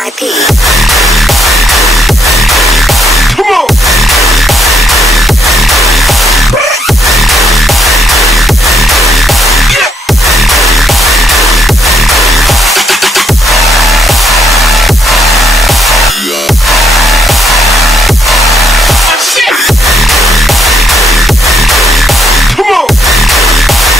VIP.